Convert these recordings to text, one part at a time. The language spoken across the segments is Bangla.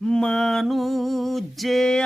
মানুষ যে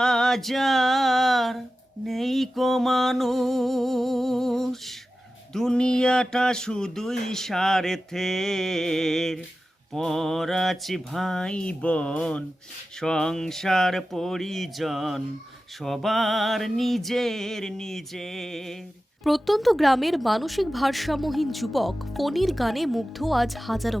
আজার, নেই কো মানুষ। দুনিয়াটা শুধুই স্বার্থের। পরাচি ভাই বোন, সংসার পরিজন, সবার নিজের নিজের। প্রত্যন্ত গ্রামের মানসিক ভারসাম্যহীন যুবক ফণির গানে মুগ্ধ আজ হাজারো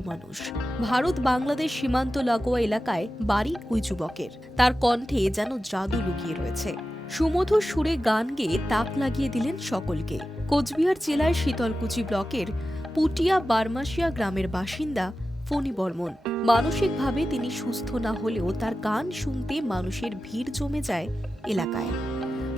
মানুষ। ভারত বাংলাদেশ সীমান্ত লাগোয়া এলাকায় বাড়ি ওই যুবকের। তার কণ্ঠে যেন জাদু লুকিয়ে রয়েছে। সুমধুর সুরে গান গেয়ে তাক লাগিয়ে দিলেন সকলকে। কোচবিহার জেলার শীতলকুচি ব্লকের পুটিয়া বারমাসিয়া গ্রামের বাসিন্দা ফণি বর্মন। মানসিকভাবে তিনি সুস্থ না হলেও তার গান শুনতে মানুষের ভিড় জমে যায় এলাকায়।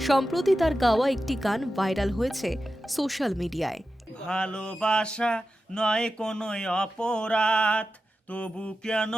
সম্প্রতি তার গাওয়া একটি গান ভাইরাল হয়েছে সোশ্যাল মিডিয়ায়। ভালোবাসা নয় কোনো অপরাধ, তবু কেন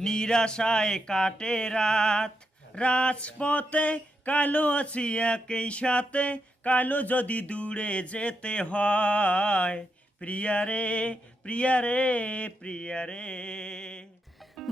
নিরাশায় কাটে রাত? রাজপথে কালো আছি একই সাথে, কালো যদি দূরে যেতে হয়। প্রিয়ারে প্রিয়ারে প্রিয়ারে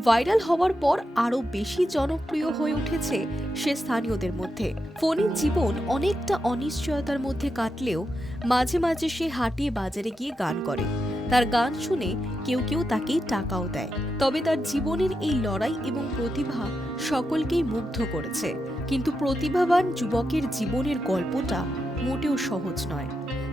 ভাইরাল হওয়ার পর আরও বেশি জনপ্রিয় হয়ে উঠেছে সে স্থানীয়দের মধ্যে। ফোনের জীবন অনেকটা অনিশ্চয়তার মধ্যে কাটলেও মাঝে মাঝে সে হাটিয়ে বাজারে গিয়ে গান করে। তার গান শুনে কেউ কেউ তাকে টাকাও দেয়। তবে তার জীবনের এই লড়াই এবং প্রতিভা সকলকেই মুগ্ধ করেছে। কিন্তু প্রতিভাবান যুবকের জীবনের গল্পটা মোটেও সহজ নয়।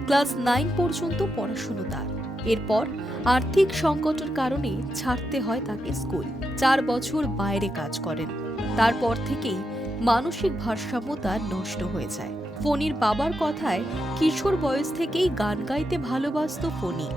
ক্লাস নাইন পর্যন্ত পড়াশুনো তার। এরপর আর্থিক সংকটের কারণে ছাড়তে হয় তাকে স্কুল। চার বছর বাইরে কাজ করেন। তারপর থেকেই মানসিক ভারসাম্য তার নষ্ট হয়ে যায়। ফণির বাবার কথায় কিশোর বয়স থেকেই গান গাইতে ভালোবাসত ফণি।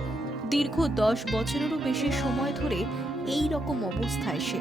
দীর্ঘ দশ বছরেরও বেশি সময় ধরে এই রকম অবস্থায় সে।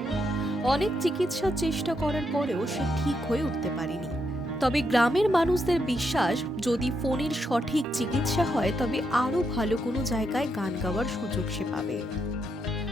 অনেক চিকিৎসার চেষ্টা করার পরেও সে ঠিক হয়ে উঠতে পারেনি। তবে গ্রামের মানুষদের বিশ্বাস, যদি ফোনের সঠিক চিকিৎসা হয়, তবে আরও ভালো কোনো জায়গায় গান গাওয়ার সুযোগ সে পাবে।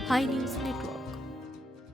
Hi news network.